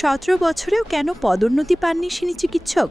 সতেরো বছরেও কেন পদোন্নতি পাননি সিনি চিকিৎসক?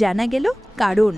জানা গেল কারণ।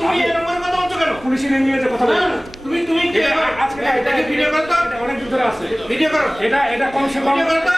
তুমি এরকম করে কথা বলছো কেন? পুলিশে নিয়ে নিয়ে যে কথা বলে তুমি তুমি কে? এটা আজকে ভিডিও করো তো। অনেক দিন আছে। ভিডিও করো। এটা এটা কম সে কম ভিডিও করো তো।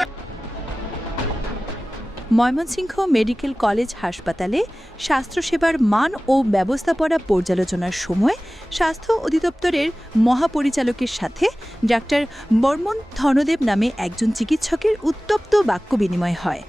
ময়মনসিংহ মেডিকেল কলেজ হাসপাতালে স্বাস্থ্যসেবার মান ও ব্যবস্থাপনা পর্যালোচনার সময় স্বাস্থ্য অধিদপ্তরের মহাপরিচালকের সাথে ডাক্তার বর্মন ধনদেব নামে একজন চিকিৎসকের উত্তপ্ত বাক্য বিনিময় হয়।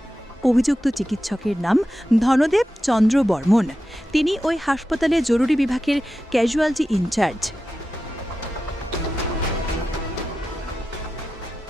অভিযুক্ত চিকিৎসকের নাম ধনদেব চন্দ্র বর্মন। তিনি ওই হাসপাতালে জরুরি বিভাগের ক্যাজুয়ালিটি ইনচার্জ।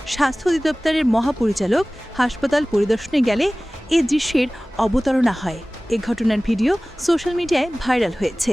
স্বাস্থ্য অধিদপ্তরের মহাপরিচালক হাসপাতাল পরিদর্শনে গেলে এ দৃশ্যের অবতারণা হয়। এ ঘটনার ভিডিও সোশ্যাল মিডিয়ায় ভাইরাল হয়েছে।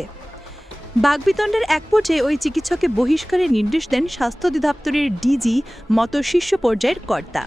বাগবিতণ্ডের এক পর্যায়ে ওই চিকিৎসককে বহিষ্কারের নির্দেশ দেন স্বাস্থ্য অধিদপ্তরের ডিজি মত শীর্ষ পর্যায়ের কর্তা।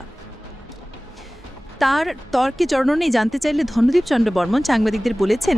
তার তর্কে চরণে জানতে চাইলে ধনদীপ চন্দ্র বর্মন সাংবাদিকদের বলেছেন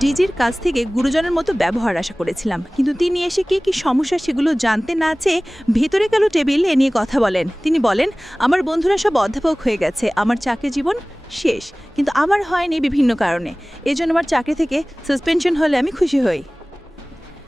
ডিজির কাছ থেকে গুরুজনের মতো ব্যবহার আশা করেছিলাম। কিন্তু তিনি এসে কি কি সমস্যা সেগুলো জানতে না চেয়ে ভেতরে গেল টেবিল এ নিয়ে কথা বলেন। তিনি বলেন, আমার বন্ধুরা সব অধ্যাপক হয়ে গেছে। আমার চাকরি জীবন শেষ। কিন্তু আমার হয়নি বিভিন্ন কারণে। এজন্য আমার চাকরি থেকে সাসপেনশন হলে আমি খুশি হই।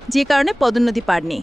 যে কারণে পদোন্নতি পাননি।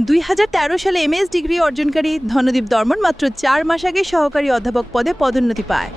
দুই হাজার তেরো সালে এমএস ডিগ্রি অর্জনকারী ধনদীপ দর্মন মাত্র চার মাস আগে সহকারী অধ্যাপক পদে পদোন্নতি পায়।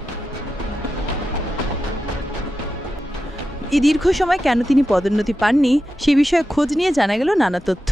এই দীর্ঘ সময় কেন তিনি পদোন্নতি পাননি, সে বিষয়ে খোঁজ নিয়ে জানা গেল নানা তথ্য।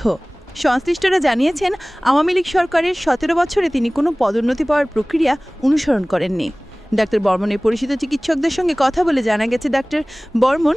সংশ্লিষ্টরা জানিয়েছেন, আওয়ামী লীগ সরকারের সতেরো বছরে তিনি কোনো পদোন্নতি পাওয়ার প্রক্রিয়া অনুসরণ করেননি। ডাক্তার বর্মনের পরিচিত চিকিৎসকদের সঙ্গে কথা বলে জানা গেছে, ডাক্তার বর্মন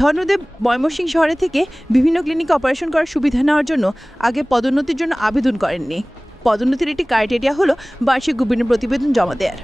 ধর্মদেব ময়মনসিংহ শহরে থেকে বিভিন্ন ক্লিনিকে অপারেশন করার সুবিধা নেওয়ার জন্য আগে পদোন্নতির জন্য আবেদন করেননি। পদোন্নতির একটি ক্রাইটেরিয়া হলো বার্ষিক বিভিন্ন প্রতিবেদন জমা দেওয়ার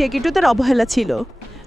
সেক্ষেত্রেও তার অবহেলা ছিল।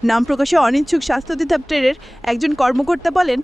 নাম প্রকাশে অনিচ্ছুক স্বাস্থ্য অধিদপ্তরের একজন কর্মকর্তা বলেন,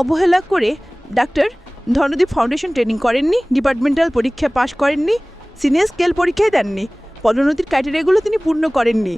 অবহেলা করে ডাক্তার ধনদীপ ফাউন্ডেশন ট্রেনিং করেননি, ডিপার্টমেন্টাল পরীক্ষা পাশ করেননি, সিনিয়র স্কেল পরীক্ষায় দেননি, পদোন্নতির ক্রাইটেরিয়াগুলো তিনি পূর্ণ করেননি।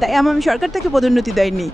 তাই আমি সরকার তাকে পদোন্নতি দেয়নি।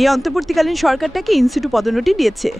এই অন্তর্বর্তীকালীন সরকারটাকে ইনস্টিটিউট পদোন্নতি দিয়েছে।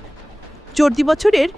চলতি বছরের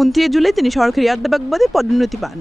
উনত্রিশ জুলাই তিনি সরকারি অধ্যাপক পদে পদোন্নতি পান।